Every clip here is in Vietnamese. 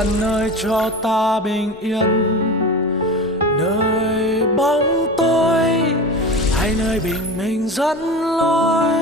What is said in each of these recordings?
là nơi cho ta bình yên. Nơi bóng tối, hay nơi bình minh dẫn lối.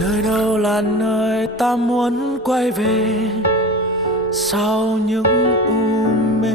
Nơi đâu là nơi ta muốn quay về? Sau những u mê,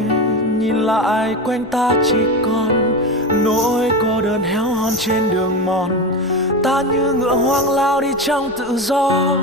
nhìn lại quanh ta chỉ còn nỗi cô đơn héo hon trên đường mòn. Ta như ngựa hoang lao đi trong tự do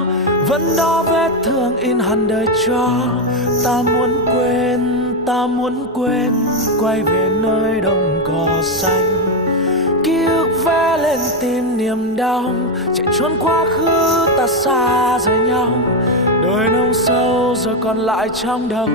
vẫn đó vết thương in hằn đời cho. Ta muốn quên, ta muốn quên, quay về nơi đồng cỏ xanh. Ký ức vẽ lên tim niềm đau. Chạy trốn quá khứ ta xa rời nhau. Đời nông sâu rồi còn lại trong đầu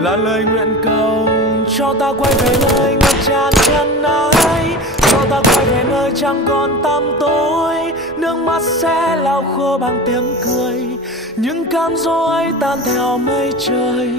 là lời nguyện cầu. Cho ta quay về nơi ngập tràn chân ái. Cho ta quay về nơi chẳng còn tăm tối. Nước mắt sẽ lau khô bằng tiếng cười những cam dỗ tan theo mây trời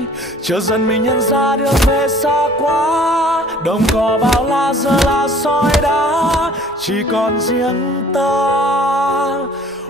chờ dần mình nhận ra đường về xa quá. Đồng cỏ bao la giờ là soi đá, chỉ còn riêng ta.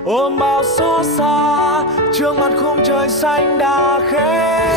Ôm bao xót xa, trước mặt khung trời xanh đã khép.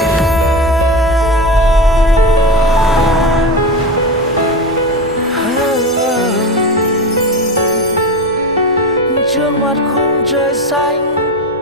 Trước mặt khung trời xanh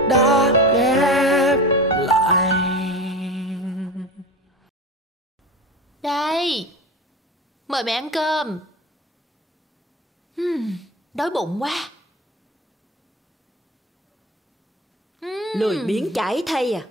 đã mời mẹ ăn cơm. Hmm, đói bụng quá. Hmm. lười biếng chảy thay à.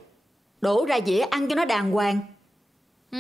Đổ ra dĩa ăn cho nó đàng hoàng. Ừ,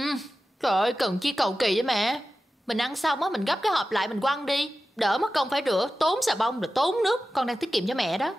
trời ơi cần chi cầu kỳ vậy mẹ. Mình ăn xong á mình gấp cái hộp lại mình quăng đi. Đỡ mất công phải rửa tốn xà bông rồi tốn nước. Con đang tiết kiệm cho mẹ đó.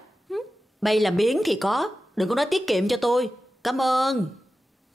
Bay làm biếng thì có Đừng có nói tiết kiệm cho tôi. Cảm ơn.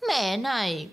Mẹ này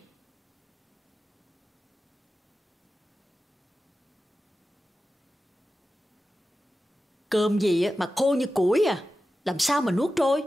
Cơm gì mà khô như củi à? Làm sao mà nuốt trôi?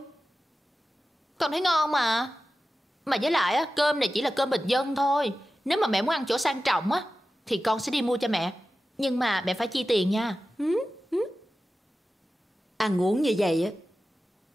Con thấy ngon mà. Mà với lại cơm này chỉ là cơm bình dân thôi. Nếu mà mẹ muốn ăn chỗ sang trọng á Thì con sẽ đi mua cho mẹ. Nhưng mà mẹ phải chi tiền nha. Ăn uống như vậy á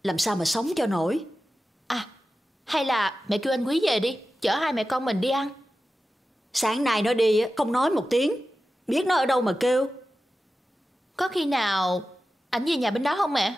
làm sao mà sống cho nổi? À hay là mẹ kêu anh Quý về đi. Chở hai mẹ con mình đi ăn. Sáng nay nó đi không nói một tiếng. Biết nó ở đâu mà kêu. Có khi nào Ảnh về nhà bên đó không mẹ?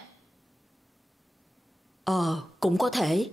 Ờ cũng có thể.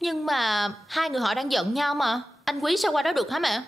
Nhưng mà Hai người họ đang giận nhau mà. Anh Quý sao qua đó được hả mẹ?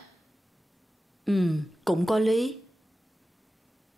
Ừ cũng có lý.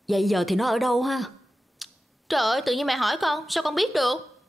Vậy giờ thì nó ở đâu ha? Trời ơi, tự nhiên mẹ hỏi con, sao con biết được?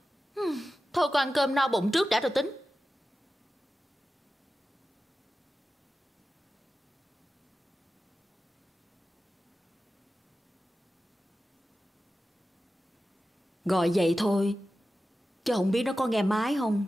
Thôi con ăn cơm no bụng trước đã rồi tính. Gọi vậy thôi, chứ không biết nó có nghe máy không.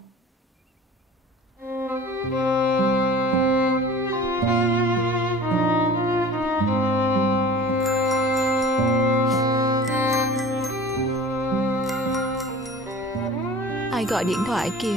Ai gọi điện thoại kìa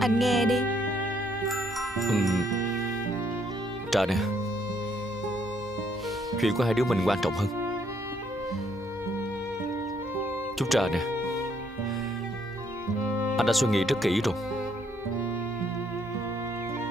Anh nghe đi ừ. Trà nè Chuyện của hai đứa mình quan trọng hơn Chú Trà nè. Anh đã suy nghĩ rất kỹ rồi.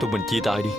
Tụi mình chia tay đi.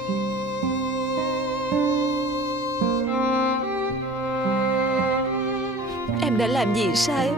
Em đã làm gì sai?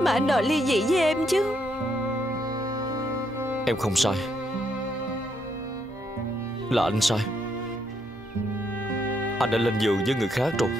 Mà anh đòi ly dị với em chứ. Em không sai. Là anh sai. Anh đã lên giường với người khác rồi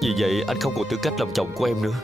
Vì vậy anh không còn tư cách làm chồng của em nữa.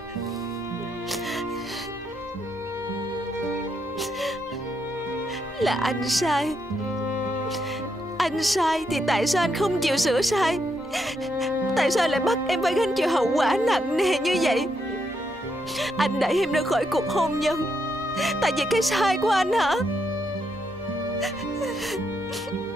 Là anh sai. Anh sai thì tại sao anh không chịu sửa sai? Tại sao lại bắt em phải gánh chịu hậu quả nặng nề như vậy? Anh đẩy em ra khỏi cuộc hôn nhân. Tại vì cái sai của anh hả?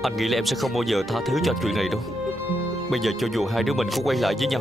Anh nghĩ là em sẽ không bao giờ tha thứ cho chuyện này đâu Bây giờ cho dù hai đứa mình có quay lại với nhau,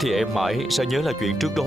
Thì em mãi sẽ nhớ là chuyện trước đó.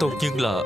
Tốt nhất là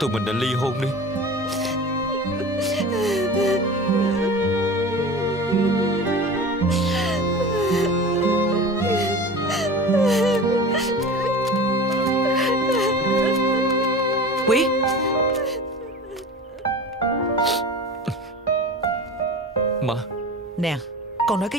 Tụi mình nên ly hôn đi.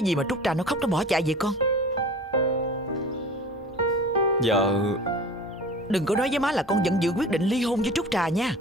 Gì mà Trúc Trà nó khóc nó bỏ chạy vậy con? Dạ. Đừng có nói với má là con vẫn giữ quyết định ly hôn với Trúc Trà nha.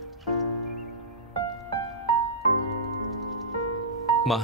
Má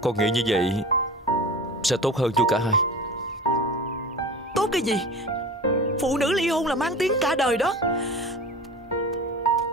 Con nghĩ như vậy Sẽ tốt hơn cho cả hai. Tốt cái gì? Phụ nữ ly hôn là mang tiếng cả đời đó.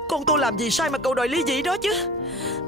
Con tôi làm gì sai mà cậu đòi ly dị đó chứ?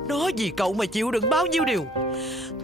Nó vì cậu mà chịu đựng bao nhiêu điều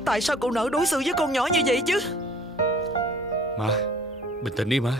Tại sao cậu nỡ đối xử với con nhỏ như vậy chứ? Má Bình tĩnh đi má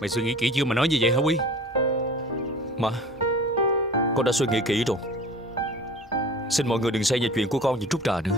Mày suy nghĩ kỹ chưa mà nói như vậy hả Quy? Má Con đã suy nghĩ kỹ rồi. Xin mọi người đừng xen vào chuyện của con và Trúc Trà nữa.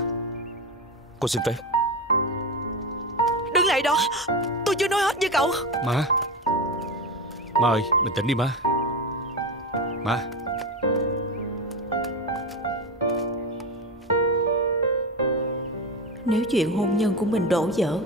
Con xin phép. Đứng lại đó Tôi chưa nói hết với cậu. Má Má ơi bình tĩnh đi má Má Nếu chuyện hôn nhân của mình đổ vỡ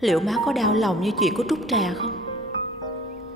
Liệu má có đau lòng như chuyện của Trúc Trà không?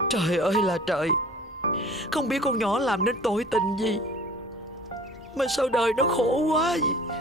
Trời ơi là trời. Không biết con nhỏ làm nên tội tình gì. Mà sao đời nó khổ quá vậy?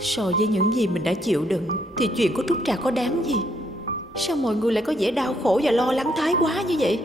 So với những gì mình đã chịu đựng Thì chuyện của Trúc Trà có đáng gì? Sao mọi người lại có vẻ đau khổ và lo lắng thái quá như vậy?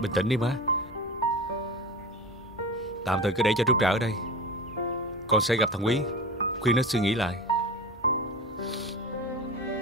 Bình tĩnh đi má Tạm thời cứ để cho Trúc Trà ở đây. Con sẽ gặp thằng Quý Khuyên nó suy nghĩ lại.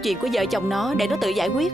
Chuyện của vợ chồng nó để nó tự giải quyết.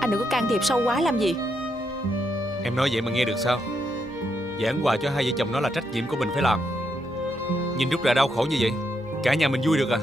Anh đừng có can thiệp sâu quá làm gì. Em nói vậy mà nghe được sao? Giảng hòa cho hai vợ chồng nó là trách nhiệm của mình phải làm. Nhìn Trúc Trà đau khổ như vậy Cả nhà mình vui được à?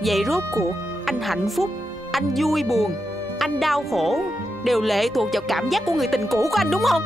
Vậy rốt cuộc Anh hạnh phúc Anh vui buồn Anh đau khổ Đều lệ thuộc vào cảm giác của người tình cũ của anh đúng không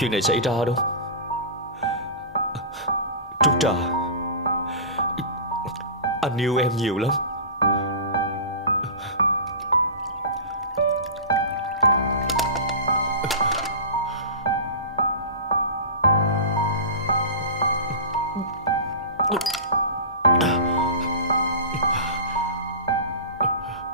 chuyện này xảy ra đâu. Trúc Trà Anh yêu em nhiều lắm.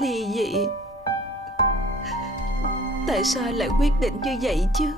Ly dị. Tại sao anh lại quyết định như vậy chứ?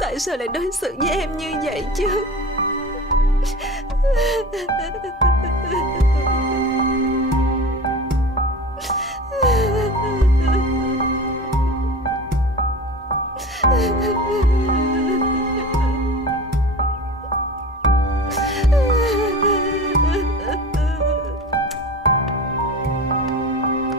Tại sao lại đối xử với em như vậy chứ?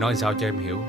Nói sao cho em hiểu.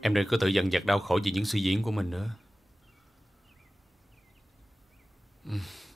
Em đừng có tự dần vặt đau khổ vì những suy diễn của mình nữa.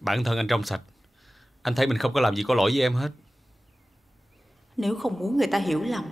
Bản thân anh trong sạch. Anh thấy mình không có làm gì có lỗi với em hết. Nếu không muốn người ta hiểu lầm,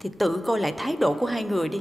Thì tự coi lại thái độ của hai người đi.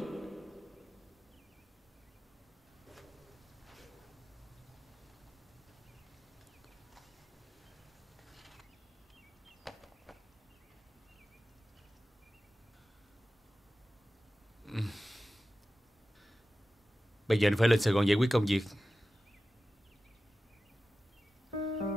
Bây giờ anh phải lên Sài Gòn giải quyết công việc.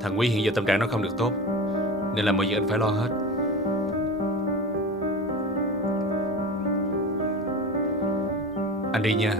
Thằng Quý hiện giờ tâm trạng nó không được tốt, Nên là mọi việc anh phải lo hết. Anh đi nha.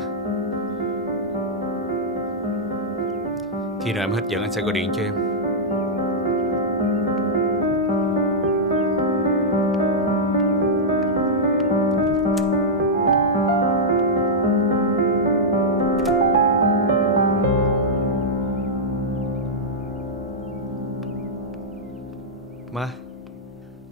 Khi nào em hết giận, anh sẽ gọi điện cho em.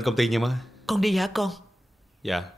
Lên công ty nha má Con đi hả con? Dạ.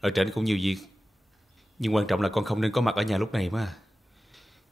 Ở trển cũng nhiều việc. Nhưng quan trọng là con không nên có mặt ở nhà lúc này má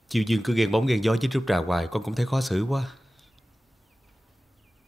Chiêu Dương cứ ghen bóng ghen gió với Trúc Trà hoài Con cũng thấy khó xử quá.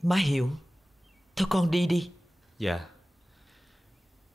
Má hiểu. Thôi con đi đi. Dạ.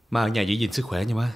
Má ở nhà giữ gìn sức khỏe nha má.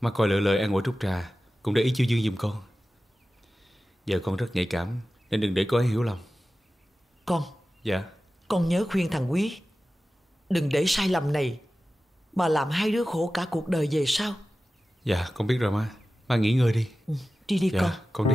Má coi lựa lời an ủi Trúc Trà Cũng để ý Chiêu Dương giùm con. Giờ con rất nhạy cảm Nên đừng để cô ấy hiểu lầm. Con. Dạ Con nhớ khuyên thằng Quý Đừng để sai lầm này Mà làm hai đứa khổ cả cuộc đời về sau Dạ con biết rồi má. Má nghỉ ngơi đi. Ừ, Đi đi Dạ con. con đi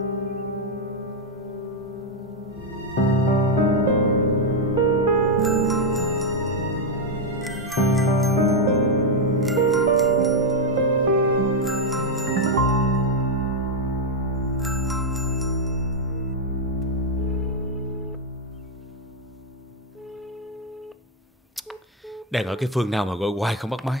cái phương nào mà gọi hoài không bắt máy.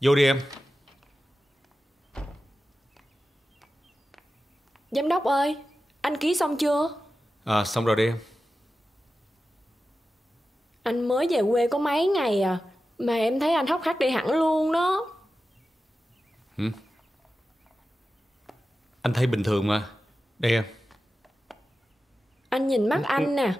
Vô đi em. Giám đốc ơi, anh ký xong chưa? À xong rồi đi em. Anh mới về quê có mấy ngày à Mà em thấy anh hốc hác đi hẳn luôn đó. Anh thấy bình thường mà. Đây em. Anh nhìn mắt anh nè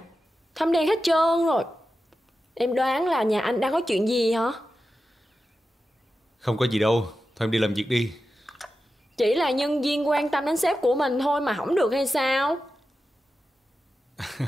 Thâm đen hết trơn rồi Em đoán là nhà anh đang có chuyện gì hả? Không có gì đâu Thôi em đi làm việc đi. Chỉ là nhân viên quan tâm đến sếp của mình thôi mà không được hay sao?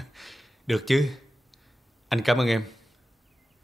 Được chứ. Anh cảm ơn em.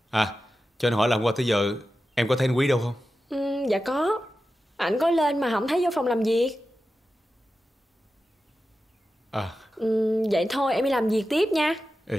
À cho anh hỏi làm qua tới giờ Em có thấy anh Quý đâu không? Ừ, dạ có. Ảnh có lên mà không thấy vô phòng làm việc. À. Ừ, Vậy thôi em đi làm việc tiếp nha. Ừ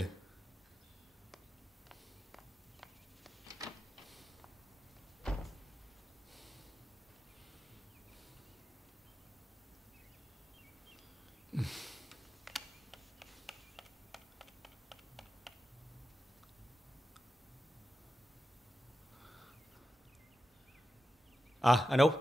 À anh Út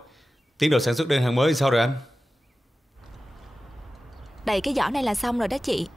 Tiến độ sản xuất đơn hàng mới sao rồi anh? Đầy cái giỏ này là xong rồi đó chị.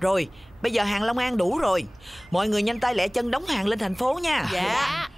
Rồi bây giờ hàng Long An đủ rồi. Mọi người nhanh tay lẹ chân đóng hàng lên thành phố nha. Dạ.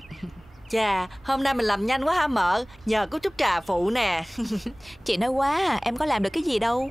Chà, hôm nay mình làm nhanh quá ha mợ? Nhờ có chút trà phụ nè. Chị nói quá à, em có làm được cái gì đâu.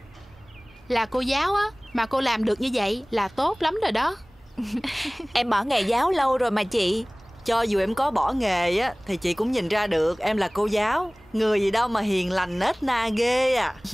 Là cô giáo á Mà cô làm được như vậy là tốt lắm rồi đó. Em bỏ nghề giáo lâu rồi mà chị cho dù em có bỏ nghề á, Thì chị cũng nhìn ra được em là cô giáo. Người gì đâu mà hiền lành, nết na ghê à.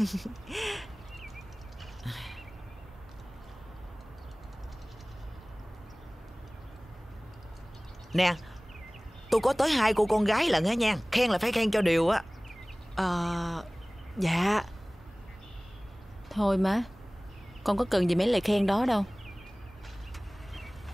Nè, Tôi có tới hai cô con gái lận á nha. Khen là phải khen cho điều á. Ờ... dạ. Thôi má, Con có cần gì mấy lời khen đó đâu.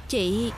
Chị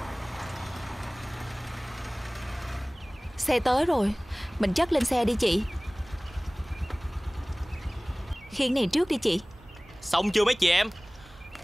Xe tới rồi. Mình chất lên xe đi chị. Khiên này trước đi chị. Xong chưa mấy chị em?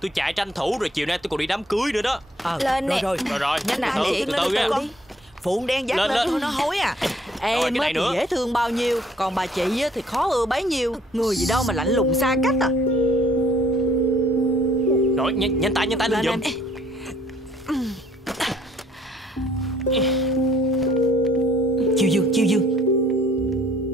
Tôi chạy tranh thủ rồi chiều nay tôi còn đi đám cưới nữa đó. À, Lên rồi, nè. rồi. Rồi rồi. Nhanh từ nào từ chị từ lên từ con Phụng đen dắt Lên, lên, lên. thôi nó hối à. Rồi, cái Em á này thì nữa. dễ thương bao nhiêu Còn bà chị thì khó ưa bấy nhiêu. Người gì đâu mà lạnh lùng xa cách à. Rồi nhanh, nhanh tay nhanh tay lên Lên giùm Chiêu Dương, Chiêu Dương.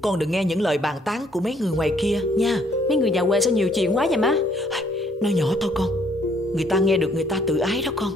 Con đừng nghe những lời bàn tán của mấy người ngoài kia nha. Mấy người nhà quê sao nhiều chuyện quá vậy má? Nói nhỏ thôi con. Người ta nghe được người ta tự ái đó con.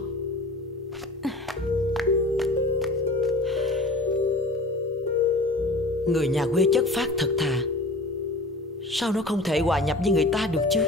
Người nhà quê chất phát thật thà. Sao nó không thể hòa nhập với người ta được chứ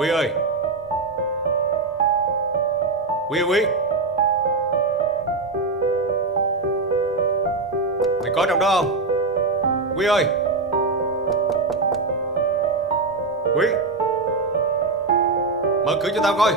Quý ơi. Quý ơi Quý Mày có trong đó không? Quý ơi. Quý Mở cửa cho tao coi.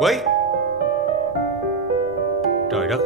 Quý Trời đất.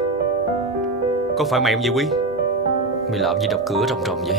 Có phải mày không vậy Quý? Mày làm gì đập cửa rầm rầm vậy.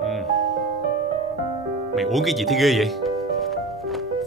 Ừ. Mày uống cái gì thế ghê vậy?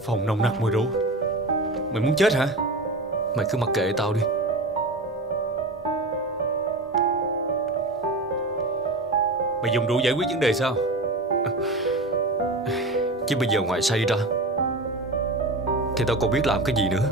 Phòng nồng nặc mùi rượu. Mày muốn chết hả? Mày cứ mặc kệ tao đi. Mày dùng rượu giải quyết vấn đề sao Chứ bây giờ ngoài say ra Thì tao còn biết làm cái gì nữa.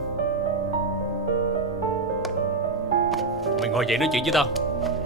Mày ngồi dậy nói chuyện với tao.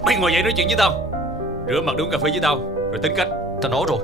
Mày ngồi dậy nói chuyện với tao. Rửa mặt đi uống cà phê với tao Rồi tính cách. Tao nói rồi.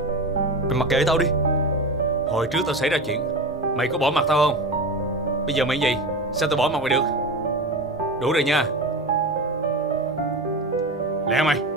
Mày mặc kệ tao đi. Hồi trước tao xảy ra chuyện Mày có bỏ mặt tao không? Bây giờ mày gì Sao tao bỏ mặt mày được? Đủ rồi nha. Lẹ mày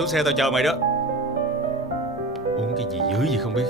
xuống xe tao chờ mày đó. Uống cái gì dữ gì không biết.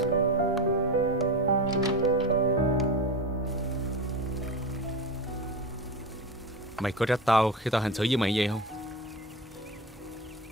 Mày có trách tao khi tao hành xử với mày vậy không?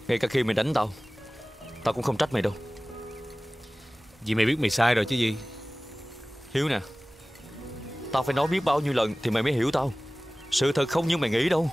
Ngay cả khi mày đánh tao Tao cũng không trách mày đâu. Vì mày biết mày sai rồi chứ gì. Hiếu nè Tao phải nói biết bao nhiêu lần Thì mày mới hiểu tao. Sự thật không như mày nghĩ đâu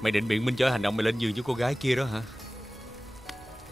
Mày định biện minh cho hành động mày lên giường với cô gái kia đó hả?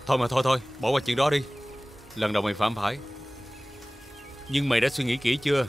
Thôi mà thôi thôi Bỏ qua chuyện đó đi. Lần đầu mày phạm phải. Nhưng mày đã suy nghĩ kỹ chưa?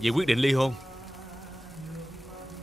Về quyết định ly hôn.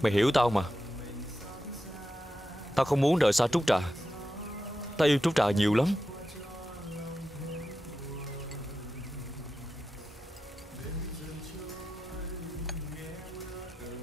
Mày hiểu tao mà. Tao không muốn rời xa Trúc Trà. Tao yêu Trúc Trà nhiều lắm.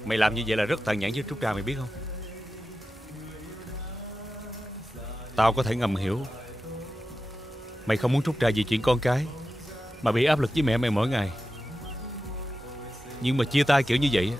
Mày làm như vậy là rất tàn nhẫn với Trúc Trà mày biết không Tao có thể ngầm hiểu. Mày không muốn Trúc Trà vì chuyện con cái Mà bị áp lực với mẹ mày mỗi ngày. Nhưng mà chia tay kiểu như vậy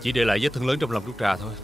Chỉ để lại vết thương lớn trong lòng Trúc Trà thôi.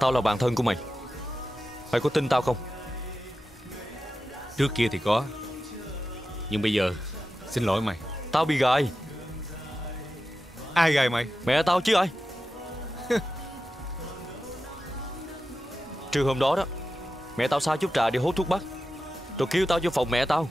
Tao là bạn thân của mày. Mày có tin tao không? Trước kia thì có Nhưng bây giờ Xin lỗi mày. Tao bị gài Ai gài mày? Mẹ tao chứ ai? Trưa hôm đó đó Mẹ tao sai chút trà đi hút thuốc bắc. Rồi kêu tao vô phòng mẹ tao.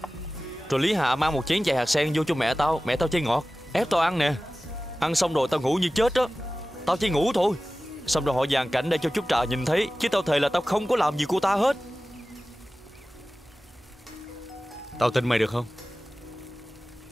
Rồi Lý Hạ mang một chén chè hạt sen vô cho mẹ tao. Mẹ tao chơi ngọt Ép tao ăn nè. Ăn xong rồi tao ngủ như chết đó. Tao chỉ ngủ thôi. Xong rồi họ dàn cảnh để cho chút trà nhìn thấy. Chứ tao thề là tao không có làm gì cô ta hết. Tao tin mày được không?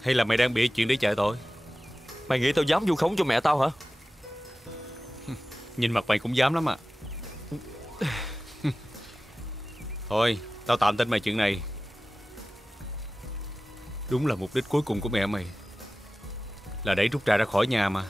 Hay là mày đang bị chuyện để chạy tội Mày nghĩ tao dám vu khống cho mẹ tao hả? Nhìn mặt mày cũng dám lắm à. Thôi Tao tạm tin mày chuyện này. Đúng là mục đích cuối cùng của mẹ mày. Là đẩy Trúc Trà ra khỏi nhà mà.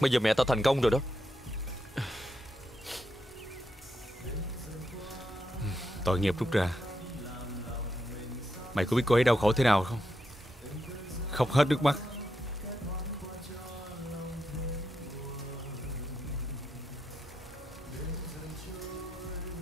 Bây giờ mẹ tao thành công rồi đó. Tội nghiệp Trúc Trà. Mày có biết cô ấy đau khổ thế nào không? Khóc hết nước mắt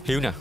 Hiếu nè.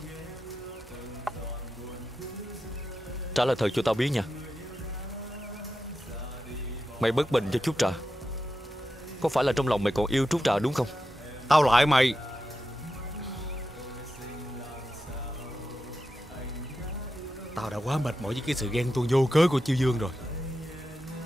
Trả lời thật cho tao biết nha. Mày bất bình cho Trúc Trà. Có phải là trong lòng mày còn yêu Trúc Trà đúng không? Tao lại mày. Tao đã quá mệt mỏi với cái sự ghen tuông vô cớ của Chiêu Dương rồi.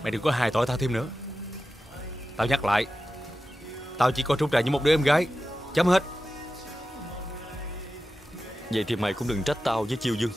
Mày đừng có hài tội tao thêm nữa. Tao nhắc lại, Tao chỉ coi Trúc Trà như một đứa em gái. Chấm hết. Vậy thì mày cũng đừng trách tao với Chiêu Dương.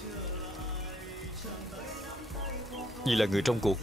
Vì là người trong cuộc.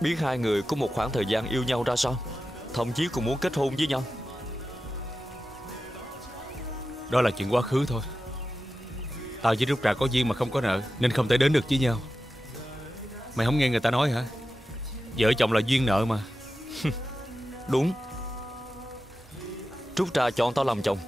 Biết hai người có một khoảng thời gian yêu nhau ra sao? Thậm chí còn muốn kết hôn với nhau. Đó là chuyện quá khứ thôi. Tao với Trúc Trà có duyên mà không có nợ Nên không thể đến được với nhau. Mày không nghe người ta nói hả? Vợ chồng là duyên nợ mà. Đúng. Trúc Trà chọn tao làm chồng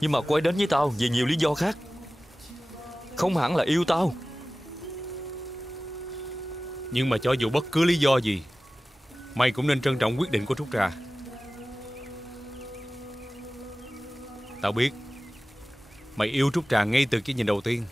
Nhưng mà cô ấy đến với tao Vì nhiều lý do khác. Không hẳn là yêu tao. Nhưng mà cho dù bất cứ lý do gì Mày cũng nên trân trọng quyết định của Trúc Trà. Tao biết Mày yêu Trúc Trà ngay từ cái nhìn đầu tiên.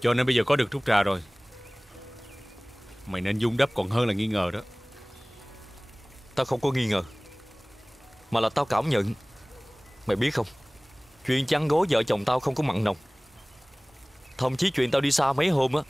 Cho nên bây giờ có được Trúc Trà rồi Mày nên dung đắp còn hơn là nghi ngờ đó. Tao không có nghi ngờ Mà là tao cảm nhận Mày biết không? Chuyện chăn gối vợ chồng tao không có mặn nồng. Thậm chí chuyện tao đi xa mấy hôm á,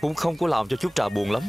Cũng không có làm cho chút Trà buồn lắm.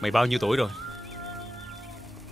Mày bao nhiêu tuổi rồi?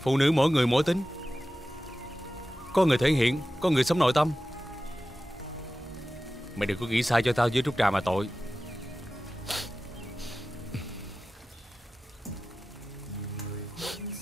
Phụ nữ mỗi người mỗi tính. Có người thể hiện, Có người sống nội tâm. Mày đừng có nghĩ sai cho tao với Trúc Trà mà tội.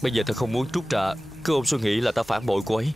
Bây giờ tao không muốn Trúc Trà. Cứ ôm suy nghĩ là tao phản bội cô ấy.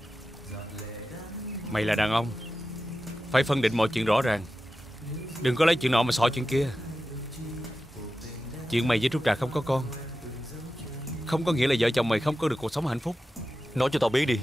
Mày là đàn ông. Phải phân định mọi chuyện rõ ràng. Đừng có lấy chuyện nọ mà xỏ chuyện kia. Chuyện mày với Trúc Trà không có con. Không có nghĩa là vợ chồng mày không có được cuộc sống hạnh phúc. Nói cho tao biết đi.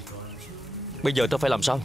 Bây giờ tao phải làm sao?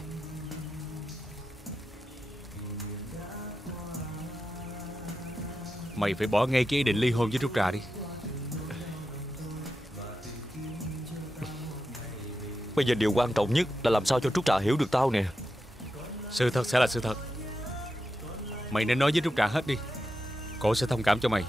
Mày phải bỏ ngay cái ý định ly hôn với Trúc Trà đi Bây giờ điều quan trọng nhất là làm sao cho Trúc Trà hiểu được tao nè. Sự thật sẽ là sự thật. Mày nên nói với Trúc Trà hết đi. Cô sẽ thông cảm cho mày.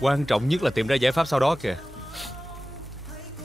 Quan trọng nhất là tìm ra giải pháp sau đó kìa.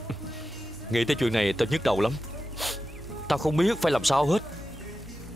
Nghĩ tới chuyện này tao nhức đầu lắm. Tao không biết phải làm sao hết.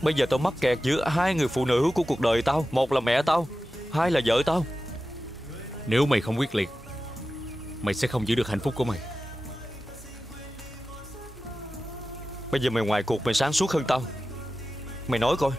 Bây giờ tao mắc kẹt giữa hai người phụ nữ của cuộc đời tao Một là mẹ tao Hai là vợ tao. Nếu mày không quyết liệt Mày sẽ không giữ được hạnh phúc của mày Bây giờ mày ngoài cuộc mày sáng suốt hơn tao. Mày nói coi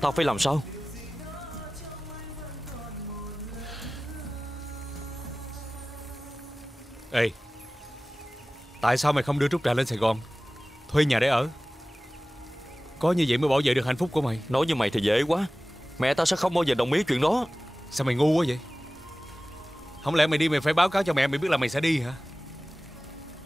Tao phải làm sao? Ê Tại sao mày không đưa Trúc Trà lên Sài Gòn? Thuê nhà để ở. Có như vậy mới bảo vệ được hạnh phúc của mày. Nói như mày thì dễ quá. Mẹ tao sẽ không bao giờ đồng ý chuyện đó. Sao mày ngu quá vậy? Không lẽ mày đi mày phải báo cáo cho mẹ mày biết là mày sẽ đi hả?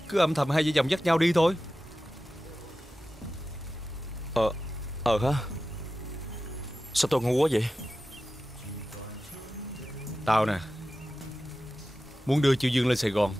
Cứ âm thầm hai vợ chồng dắt nhau đi thôi Ờ Ờ hả? Sao tao ngu quá vậy? Tao nè Muốn đưa Chiêu Dương lên Sài Gòn.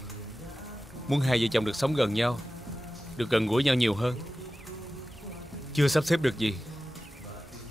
Muốn hai vợ chồng được sống gần nhau Được gần gũi nhau nhiều hơn. Chưa sắp xếp được gì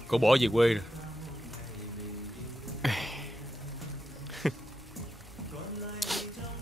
Cô bỏ về quê rồi.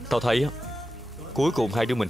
Tao thấy á Cuối cùng hai đứa mình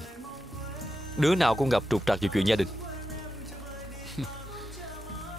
Đứa nào cũng gặp trục trặc về chuyện gia đình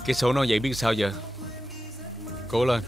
Cái số nó vậy biết sao giờ? Cố lên.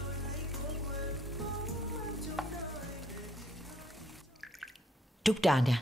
Trúc Trà nè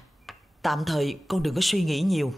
Tạm thời con đừng có suy nghĩ nhiều.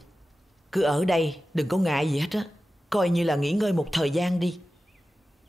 Cứ ở đây đừng có ngại gì hết á. Coi như là nghỉ ngơi một thời gian đi.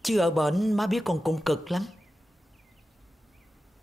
Chứ ở bển má biết con cũng cực lắm.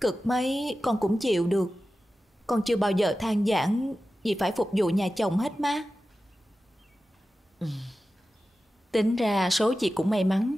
Cực mấy con cũng chịu được. Con chưa bao giờ than giảng Vì phải phục vụ nhà chồng hết má Tính ra số chị cũng may mắn.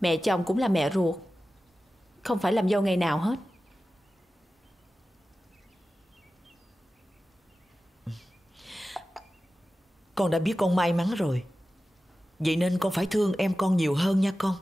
Mẹ chồng cũng là mẹ ruột, Không phải làm dâu ngày nào hết. Con đã biết con may mắn rồi. Vậy nên con phải thương em con nhiều hơn nha con.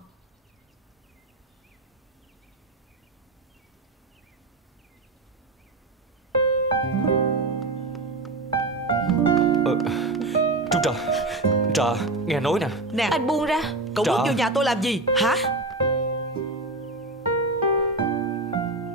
Trà nghe nói nè. Nè. Anh buông ra. Cậu Trà. bước vô nhà tôi làm gì? Hả?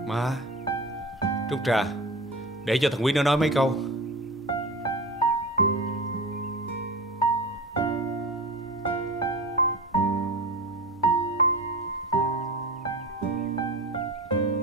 Má Trúc Trà Để cho thằng Quý nó nói mấy câu.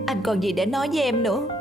Anh còn gì để nói với em nữa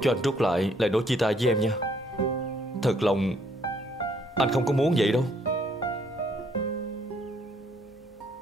Cho anh rút lại lời nói chia tay với em nha. Thật lòng Anh không có muốn vậy đâu.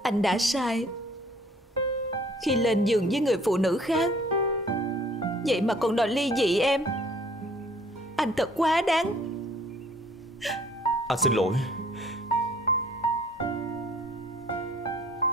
Anh đã sai. Khi lên giường với người phụ nữ khác Vậy mà còn đòi ly dị em. Anh thật quá đáng. Anh xin lỗi.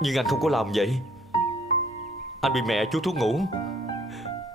Nhưng anh không có làm vậy. Anh bị mẹ chú thuốc ngủ.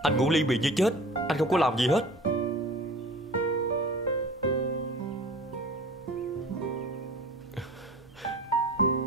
Anh ngủ ly bì như chết Anh không có làm gì hết.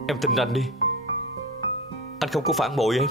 Em tin anh đi. Anh không có phản bội em.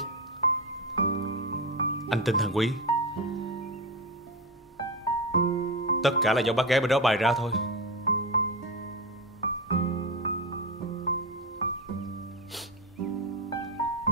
Anh tin thằng Quý. Tất cả là do bác gái bên đó bày ra thôi.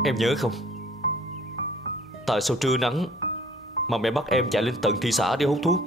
Em nhớ không? Tại sao trưa nắng Mà mẹ bắt em chạy lên tận thị xã để hút thuốc.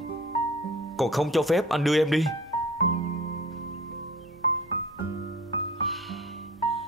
Còn không cho phép anh đưa em đi.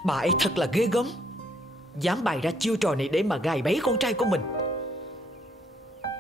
Bà ấy thật là ghê gớm. Dám bày ra chiêu trò này để mà gài bẫy con trai của mình.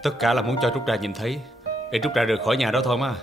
Tất cả là muốn cho Trúc Trà nhìn thấy Để Trúc Trà rời khỏi nhà đó thôi mà.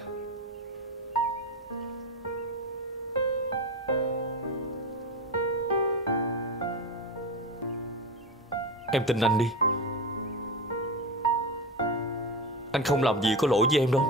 Em tin anh đi Anh không làm gì có lỗi với em đâu.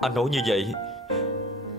Anh nói như vậy,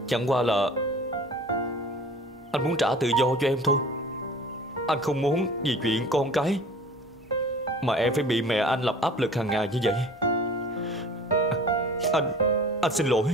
Chẳng qua là Anh muốn trả tự do cho em thôi. Anh không muốn vì chuyện con cái Mà em phải bị mẹ anh lập áp lực hàng ngày như vậy. Anh Anh xin lỗi.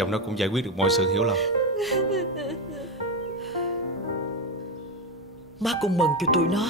Chồng nó cũng giải quyết được mọi sự hiểu lầm Má cũng mừng cho tụi nó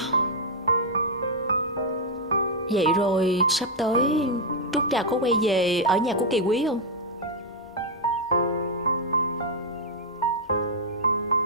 Vậy rồi sắp tới Trúc Trà có quay về ở nhà của Kỳ Quý không?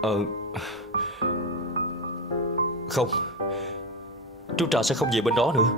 Ờ Không Trúc Trà sẽ không về bên đó nữa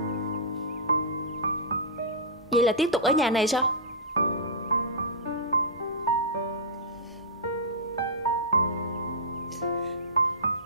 Vậy là tiếp tục ở nhà này sao?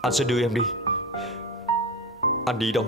Anh sẽ đưa em đi. Anh đi đâu?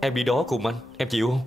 Em đi đó cùng anh, Em chịu không?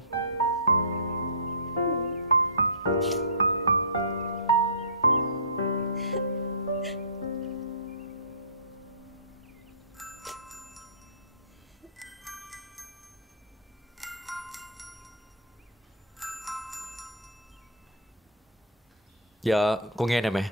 Dạ con nghe nè mẹ.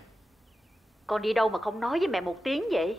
Con đi đâu mà không nói với mẹ một tiếng vậy?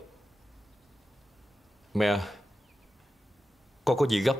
Mẹ Con có gì gấp?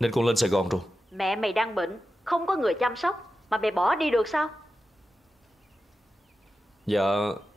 Nên con lên Sài Gòn rồi. Mẹ mày đang bệnh. Không có người chăm sóc. Mà mày bỏ đi được sao? Dạ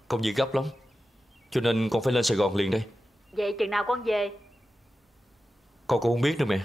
Công việc gấp lắm. Cho nên con phải lên Sài Gòn liền đây. Vậy chừng nào con về? Con cũng không biết nữa mẹ.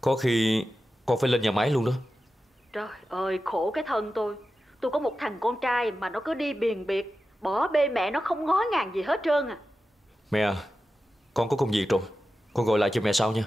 Có khi Con phải lên nhà máy luôn đó. Trời ơi khổ cái thân tôi. Tôi có một thằng con trai mà nó cứ đi biền biệt. Bỏ bê mẹ nó không ngó ngàng gì hết trơn à. Mẹ à con có công việc rồi. Con gọi lại cho mẹ sau nha.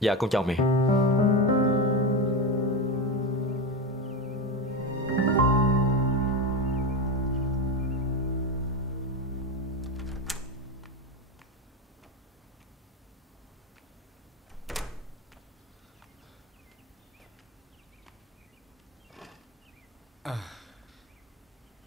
Dạ con chào mẹ.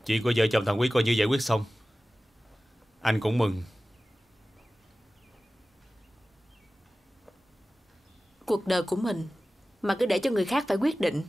Chuyện của vợ chồng thằng Quý coi như giải quyết xong. Anh cũng mừng. Cuộc đời của mình Mà cứ để cho người khác phải quyết định.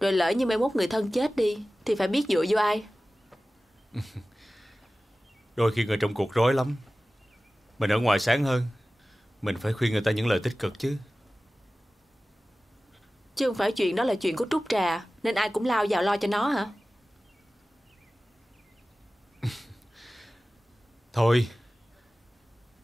Rồi lỡ như mai mốt người thân chết đi Thì phải biết dựa vô ai. Đôi khi người trong cuộc rối lắm. Mình ở ngoài sáng hơn Mình phải khuyên người ta những lời tích cực chứ. Chứ không phải chuyện đó là chuyện của Trúc Trà Nên ai cũng lao vào lo cho nó hả? Thôi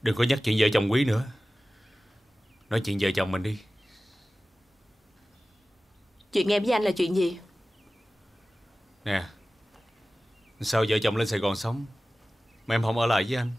Đừng có nhắc chuyện vợ chồng quý nữa Nói chuyện vợ chồng mình đi. Chuyện em với anh là chuyện gì? Nè Sao vợ chồng lên Sài Gòn sống Mà em không ở lại với anh?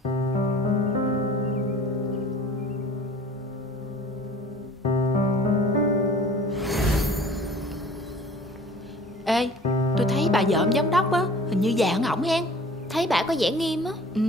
Ê tôi thấy bà vợ ông giám đốc á Hình như dạng ổng hen. Thấy bà có vẻ nghiêm á. Ừ.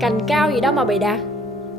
Cành cao gì đâu mà bị đà.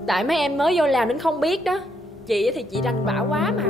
Tại mấy em mới vô làm nên không biết đó Chị thì chị rành bả quá mà.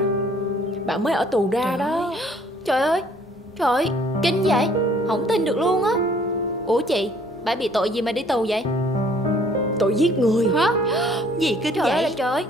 Bà mới ở tù ra Trời đó. ơi. Trời ơi Trời ơi Kinh vậy? Không tin được luôn á. Ủa chị Bà bị tội gì mà đi tù vậy? Tội giết người. Hả? Gì kinh Trời ơi vậy? là trời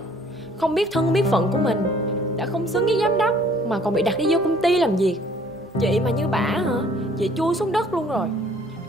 Không biết thân biết phận của mình Đã không xứng với giám đốc Mà còn bị đặt đi vô công ty làm việc. Chị mà như bả hả? Chị chui xuống đất luôn rồi.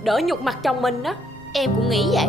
Đỡ nhục mặt chồng mình đó Em cũng nghĩ vậy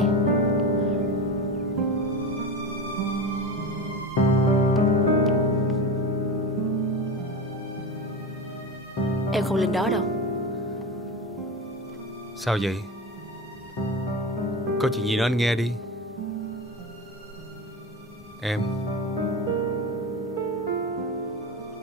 không lên đó đâu. Sao vậy? Có chuyện gì nói anh nghe đi. Em.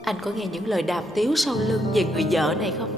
Anh có nghe những lời đàm tiếu sau lưng về người vợ này không?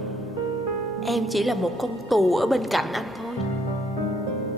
Em chỉ là một con tù ở bên cạnh anh thôi.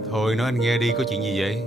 Thôi nói anh nghe đi có chuyện gì vậy?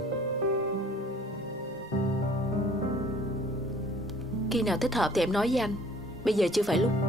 Khi nào thích hợp thì em nói với anh. Bây giờ chưa phải lúc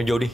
Em vô đi.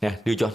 Nè đưa cho anh.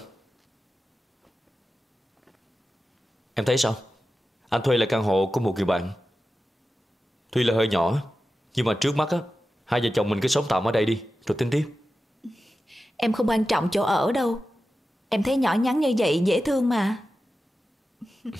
Em thấy sao? Anh thuê lại căn hộ của một người bạn. Tuy là hơi nhỏ Nhưng mà trước mắt á Hai vợ chồng mình cứ sống tạm ở đây đi Rồi tính tiếp. Em không quan trọng chỗ ở đâu. Em thấy nhỏ nhắn như vậy dễ thương mà.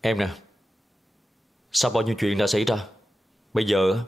Em nè Sao bao nhiêu chuyện đã xảy ra Bây giờ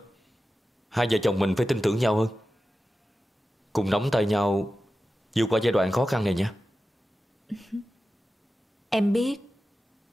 Hai vợ chồng mình phải tin tưởng nhau hơn. Cùng nắm tay nhau vượt qua giai đoạn khó khăn này nha Em biết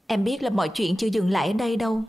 Em biết là mọi chuyện chưa dừng lại ở đây đâu.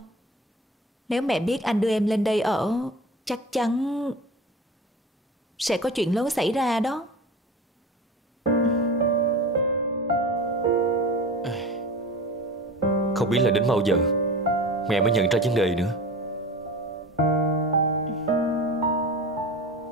Nếu mẹ biết anh đưa em lên đây ở Chắc chắn Sẽ có chuyện lớn xảy ra đó. Không biết là đến bao giờ Mẹ mới nhận ra vấn đề nữa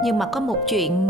Nhưng mà có một chuyện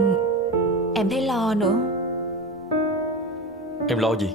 Em thấy lo nữa. Em lo gì?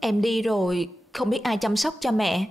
Em đi rồi Không biết ai chăm sóc cho mẹ.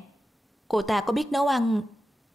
Cô ta có biết nấu ăn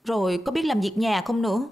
Rồi có biết làm việc nhà không nữa.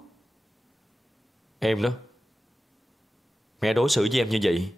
Em đó. Mẹ đối xử với em như vậy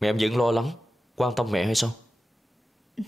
Mẹ em vẫn lo lắng Quan tâm mẹ hay sao?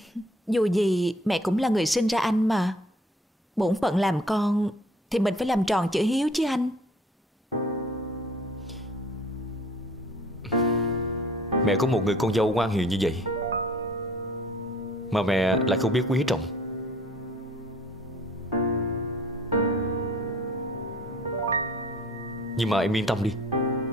Dù gì mẹ cũng là người sinh ra anh mà. Bổn phận làm con Thì mình phải làm tròn chữ hiếu chứ anh Mẹ có một người con dâu ngoan hiền như vậy Mà mẹ lại không biết quý trọng. Nhưng mà em yên tâm đi.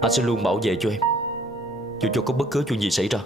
Anh sẽ luôn bảo vệ cho em, Dù cho có bất cứ chuyện gì xảy ra.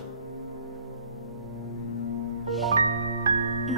Ừ.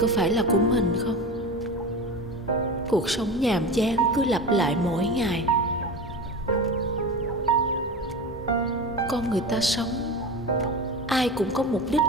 có phải là của mình không? Cuộc sống nhàm chán cứ lặp lại mỗi ngày Con người ta sống, Ai cũng có mục đích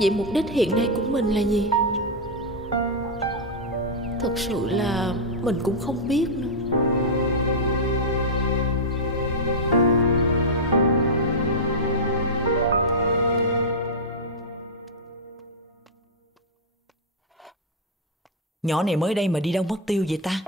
Vậy mục đích hiện nay của mình là gì? Thật sự là mình cũng không biết Nhỏ này mới đây mà đi đâu mất tiêu vậy ta?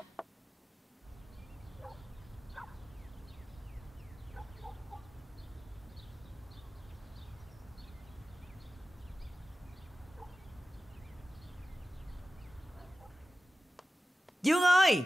Dương ơi!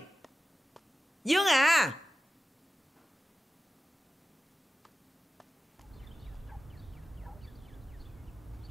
Dương à!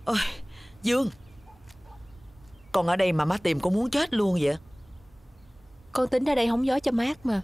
Ôi, Dương! Con ở đây mà má tìm con muốn chết luôn vậy? Con tính ra đây hóng gió cho mát mà.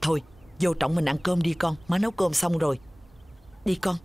Thôi vô trọng mình ăn cơm đi con. Má nấu cơm xong rồi. Đi con.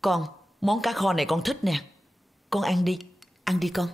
Con Món cá kho này con thích nè. Con ăn đi. Ăn đi con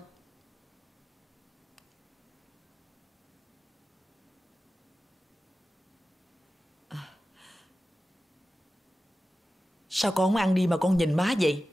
Sao con không ăn đi mà con nhìn má vậy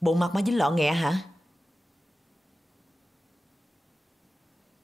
Bộ mặt má dính lọ nghẹ hả?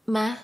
Má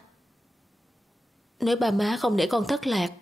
Nếu ba má không để con thất lạc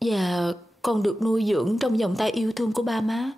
Và con được nuôi dưỡng trong vòng tay yêu thương của ba má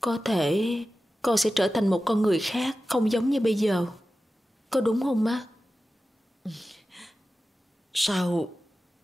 Có thể con sẽ trở thành một con người khác Không giống như bây giờ Có đúng không má? Sao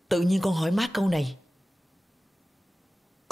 tự nhiên con hỏi má câu này?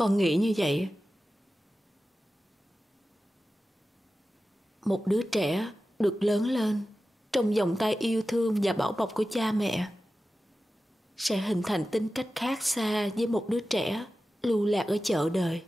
Con nghĩ như vậy. Một đứa trẻ được lớn lên, trong vòng tay yêu thương và bảo bọc của cha mẹ, sẽ hình thành tính cách khác xa với một đứa trẻ lưu lạc ở chợ đời.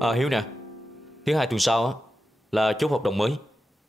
À Hiếu nè. Thứ hai tuần sau á, Là chốt hợp đồng mới.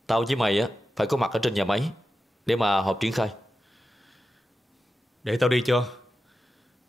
Tao với mày á, Phải có mặt ở trên nhà máy. Để mà họp triển khai. Để tao đi cho.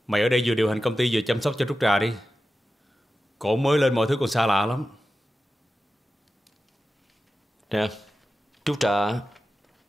Mày ở đây vừa điều hành công ty vừa chăm sóc cho Trúc Trà đi. Cổ mới lên mọi thứ còn xa lạ lắm. Nè Trúc Trà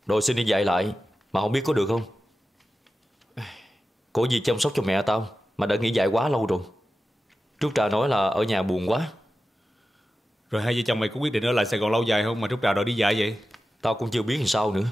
Đồ xin đi dạy lại Mà không biết có được không? Cổ gì chăm sóc cho mẹ tao Mà đã nghỉ dạy quá lâu rồi. Trúc Trà nói là ở nhà buồn quá. Rồi hai vợ chồng mày có quyết định ở lại Sài Gòn lâu dài không Mà Trúc Trà đòi đi dạy vậy? Tao cũng chưa biết làm sao nữa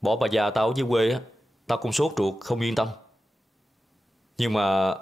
Bỏ bà già tao ở dưới quê á Tao cũng sốt ruột không yên tâm. Nhưng mà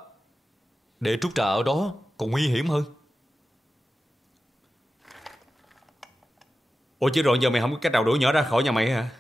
Để Trúc Trà ở đó Còn nguy hiểm hơn. Ủa chứ rồi giờ mày không có cách nào đuổi nhỏ ra khỏi nhà mày hả?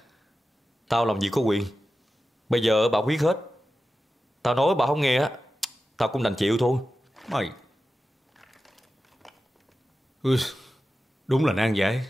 Tao làm gì có quyền. Bây giờ bà biết hết. Tao nói bà không nghe á Tao cũng đành chịu thôi. Mày. Ui, Đúng là nan giải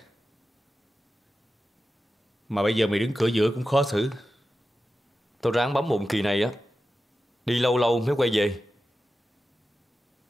Mà bây giờ mày đứng cửa giữa cũng khó xử. Tao ráng bấm bụng kỳ này á. Đi lâu lâu mới quay về.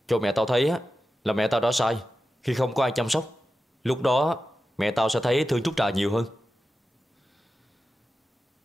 Cho mẹ tao thấy á Là mẹ tao đã sai Khi không có ai chăm sóc. Lúc đó mẹ tao sẽ thấy thương Trúc Trà nhiều hơn.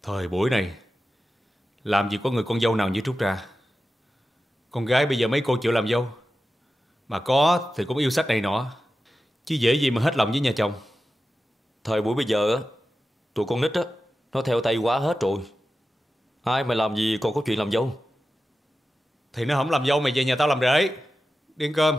Thời buổi này Làm gì có người con dâu nào như Trúc Trà. Con gái bây giờ mấy cô chịu làm dâu Mà có thì cũng yêu sách này nọ. Chứ dễ gì mà hết lòng với nhà chồng. Thời buổi bây giờ á Tụi con nít á Nó theo tay quá hết rồi. Ai mà làm gì còn có chuyện làm dâu. Thì nó không làm dâu mày về nhà tao làm rể. Đi ăn cơm.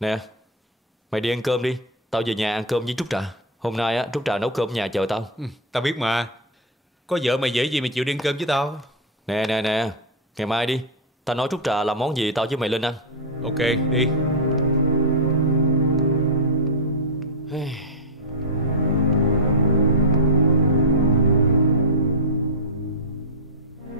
Nè Mày đi ăn cơm đi. Tao về nhà ăn cơm với Trúc Trà. Hôm nay á Trúc Trà nấu cơm nhà chờ tao. Ừ, Tao biết mà. Có vợ mày dễ gì mày chịu đi ăn cơm với tao? Nè nè nè Ngày mai đi. Tao nói Trúc Trà làm món gì tao với mày lên ăn. Ok đi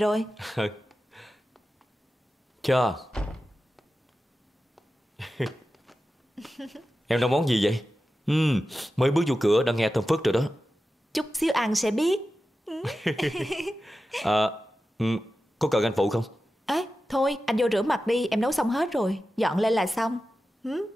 rồi. Cha Em nấu món gì vậy? Ừ, Mới bước vô cửa đã nghe thơm phức rồi đó. Chút xíu ăn sẽ biết. À, ừ, Có cần anh phụ không? Ê thôi anh vô rửa mặt đi Em nấu xong hết rồi Dọn lên là xong. Hử?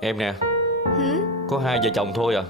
Em nè Hử? Có hai vợ chồng thôi à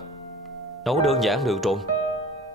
Nấu đơn giản được rồi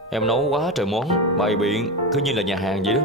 Em nấu quá trời món Bày biện cứ như là nhà hàng vậy đó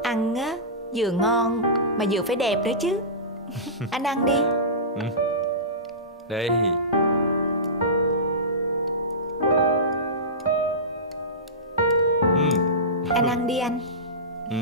Ăn á Vừa ngon Mà vừa phải đẹp nữa chứ Anh ăn đi ừ. Đây ừ. Anh ăn đi anh Ừ.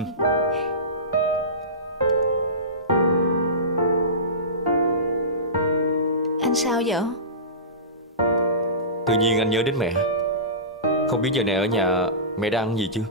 vậy? Tự nhiên anh nhớ đến mẹ. Không biết giờ này ở nhà Mẹ đang ăn gì chưa?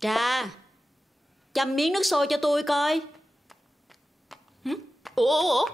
Trà Chăm miếng nước sôi cho tôi coi. Ủa ủa ủa?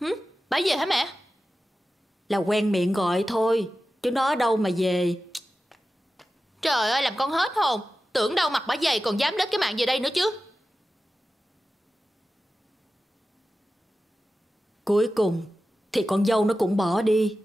Hử? Bà về hả mẹ? Là quen miệng gọi thôi Chứ nó ở đâu mà về Trời ơi làm con hết hồn Tưởng đâu mặt bà dày còn dám đứt cái mạng về đây nữa chứ Cuối cùng thì con dâu nó cũng bỏ đi.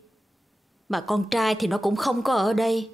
Mà con trai thì nó cũng không có ở đây.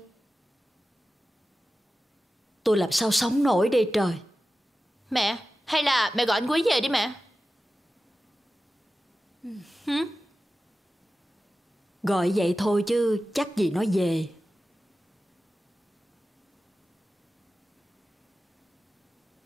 Tôi làm sao sống nổi đây trời. Mẹ, hay là mẹ gọi anh Quý về đi mẹ. Hử? Gọi vậy thôi chứ chắc gì nó về.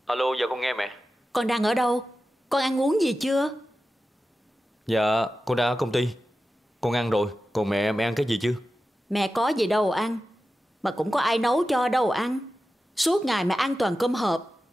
Alo, giờ con nghe mẹ. Con đang ở đâu? Con ăn uống gì chưa? Dạ, con đang ở công ty. Con ăn rồi, còn mẹ, mẹ ăn cái gì chưa? Mẹ có gì đâu ăn. Mà cũng có ai nấu cho đâu ăn. Suốt ngày mẹ ăn toàn cơm hộp.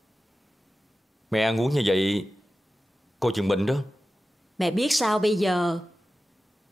Mẹ ăn uống như vậy, cô chừng bệnh đó. Mẹ biết sao bây giờ?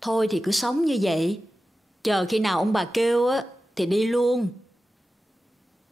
Thôi thì cứ sống như vậy. Chờ khi nào ông bà kêu á thì đi luôn.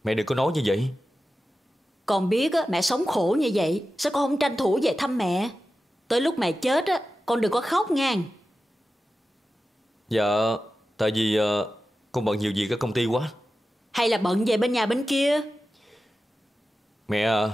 Mẹ đừng có nói như vậy. Con biết á, mẹ sống khổ như vậy, sao con không tranh thủ về thăm mẹ? Tới lúc mẹ chết á, con đừng có khóc ngang. Dạ, tại vì uh, con bận nhiều việc ở công ty quá. Hay là bận về bên nhà bên kia? Mẹ à,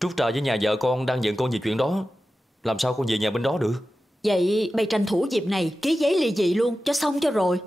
Trúc Trà với nhà vợ con đang giận con về chuyện đó. Làm sao con về nhà bên đó được? Vậy bày tranh thủ dịp này ký giấy ly dị luôn cho xong cho rồi.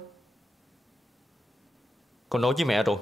Con nói với mẹ rồi.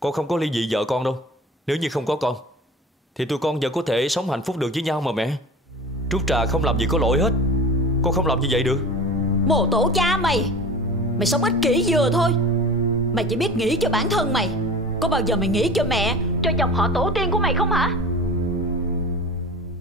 Con không có ly dị vợ con đâu. Nếu như không có con, thì tụi con vẫn có thể sống hạnh phúc được với nhau mà mẹ. Trúc Trà không làm gì có lỗi hết. Con không làm như vậy được. Mồ tổ cha mày Mày sống ích kỷ vừa thôi Mày chỉ biết nghĩ cho bản thân mày Có bao giờ mày nghĩ cho mẹ Cho dòng họ tổ tiên của mày không hả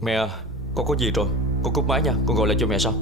Mẹ à, con có gì rồi? Con cúp máy nha, con gọi lại cho mẹ sau.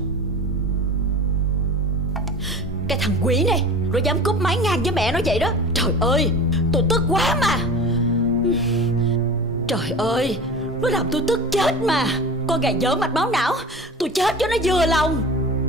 Cái thằng quỷ này Rồi dám cúp máy ngang với mẹ nó vậy đó. Trời ơi Tôi tức quá mà. Trời ơi Nó làm tôi tức chết mà. Con gà dở mạch máu não Tôi chết cho nó vừa lòng.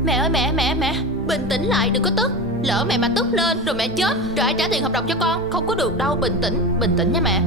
Mẹ ơi mẹ mẹ mẹ Bình tĩnh lại đừng có tức. Lỡ mẹ mà tức lên rồi mẹ chết Rồi ai trả tiền hợp đồng cho con? Không có được đâu bình tĩnh Bình tĩnh nha mẹ.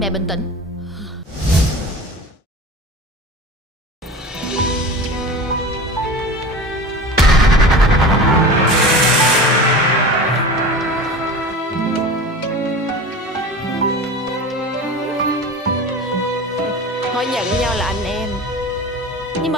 Mẹ bình tĩnh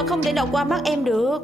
Không thể nào qua mắt em được.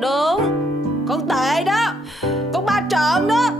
Đúng Con tệ đó. Con ba trợn đó.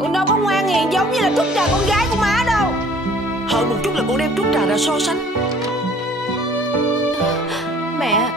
Con đâu có ngoan hiền giống như là Trúc Trà con gái của má đâu. Hơn một chút là con đem Trúc Trà ra so sánh. Mẹ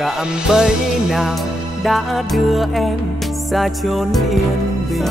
Cạm bẫy nào đã đưa em xa chốn yên bình.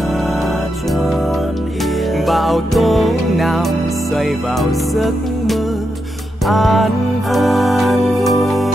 Bão tố nào xoay vào giấc mơ an vui.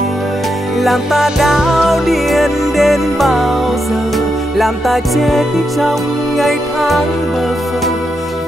Làm ta đau điên đến bao giờ Làm ta chết trong ngày tháng bơ phơ.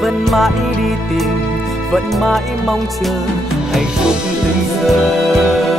Vẫn mãi đi tìm, vẫn mãi mong chờ Hạnh phúc từng giờ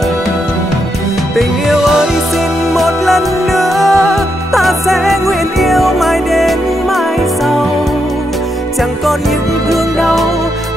tình yêu ơi, xin một lần nữa, ta sẽ nguyện yêu mai đến mai sau. Chẳng còn những thương đau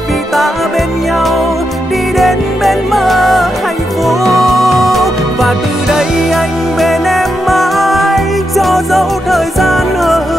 vì ta bên nhau, đi đến bên mơ hạnh phúc. Và từ đây anh bên em mãi, cho dẫu thời gian hơn